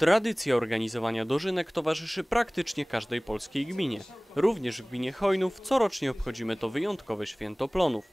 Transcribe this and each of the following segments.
Tradycja organizowania dożynek towarzyszy praktycznie każdej polskiej gminie. Również w gminie Chojnów corocznie obchodzimy to wyjątkowe święto plonów.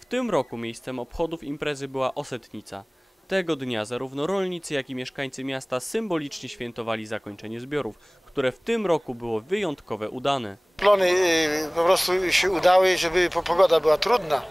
W tym roku miejscem obchodów imprezy była Osetnica. Tego dnia zarówno rolnicy, jak i mieszkańcy miasta symbolicznie świętowali zakończenie zbiorów, które w tym roku było wyjątkowe udane. Plony y, po prostu się udały, żeby po- pogoda była trudna.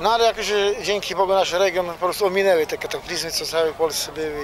No ale jakoś y, dzięki Bogu nasz region po prostu ominęły te kataklizmy, co w całej Polsce były.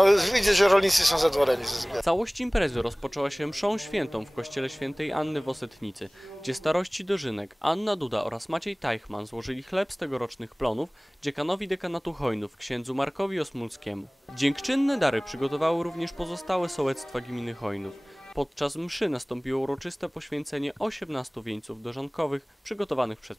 No widzę, że rolnicy są zadowoleni ze zbioru. Całość imprezy rozpoczęła się mszą świętą w kościele świętej Anny w Osetnicy, gdzie starości dożynek Anna Duda oraz Maciej Tajchman złożyli chleb z tegorocznych plonów dziekanowi dekanatu Chojnów, księdzu Markowi Osmulskiemu. Dziękczynne dary przygotowały również pozostałe sołectwa gminy Chojnów. Podczas mszy nastąpiło uroczyste poświęcenie 18 wieńców dożankowych przygotowanych przez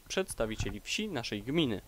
przedstawicieli wsi naszej gminy.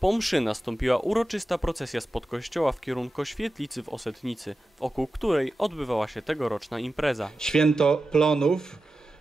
Po mszy nastąpiła uroczysta procesja spod kościoła w kierunku świetlicy w Osetnicy, wokół której odbywała się tegoroczna impreza. święto plonów,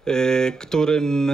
y, którym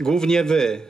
głównie wy,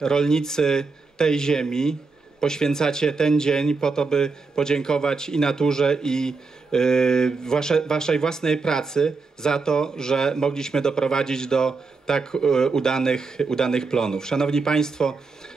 rolnicy tej ziemi, poświęcacie ten dzień po to, by podziękować i naturze, i y, wasze, waszej własnej pracy za to, że mogliśmy doprowadzić do tak y, udanych, udanych plonów. Szanowni Państwo,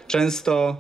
często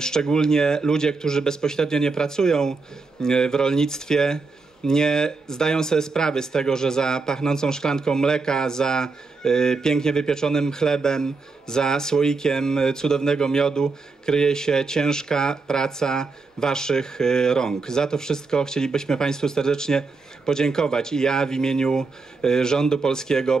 szczególnie ludzie, którzy bezpośrednio nie pracują y, w rolnictwie, nie zdają sobie sprawy z tego, że za pachnącą szklanką mleka, za y, pięknie wypieczonym chlebem, za słoikiem cudownego miodu kryje się ciężka praca waszych y, rąk. Za to wszystko chcielibyśmy Państwu serdecznie podziękować i ja w imieniu y, rządu polskiego,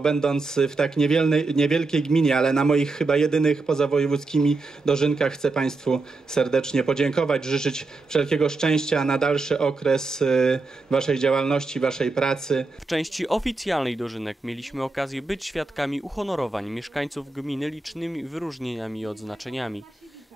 będąc w tak niewielnej, niewielkiej gminie, ale na moich chyba jedynych pozawojewódzkimi dożynkach chcę Państwu serdecznie podziękować, życzyć wszelkiego szczęścia na dalszy okres y, Waszej działalności, Waszej pracy. W części oficjalnej dożynek mieliśmy okazję być świadkami uhonorowań mieszkańców gminy licznymi wyróżnieniami i odznaczeniami.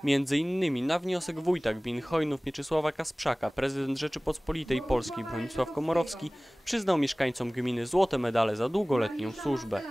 Między innymi na wniosek wójta gmin Chojnów Mieczysława Kasprzaka prezydent Rzeczypospolitej Polskiej Bronisław Komorowski przyznał mieszkańcom gminy złote medale za długoletnią służbę.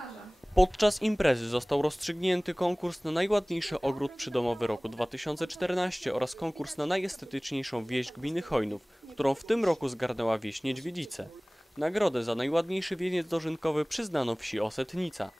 Podczas imprezy został rozstrzygnięty konkurs na najładniejszy ogród przydomowy roku 2014 oraz konkurs na najestetyczniejszą wieś gminy Chojnów, którą w tym roku zgarnęła wieś Niedźwiedzice. Nagrodę za najładniejszy wieniec dożynkowy przyznano wsi Osetnica.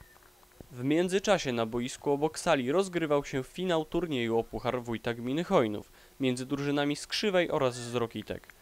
W międzyczasie na boisku obok sali rozgrywał się finał turnieju o Puchar Wójta Gminy Chojnów między drużynami Skrzywej oraz z Rokitek.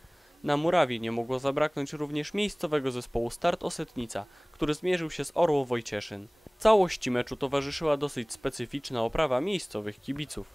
Na murawie nie mogło zabraknąć również miejscowego zespołu Start Osetnica, który zmierzył się z Orło Wojcieszyn. Całości meczu towarzyszyła dosyć specyficzna oprawa miejscowych kibiców.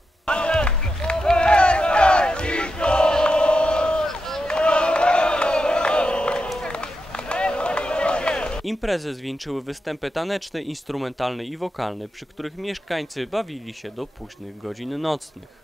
Imprezę zwieńczyły występy taneczne, instrumentalne i wokalne, przy których mieszkańcy bawili się do późnych godzin nocnych.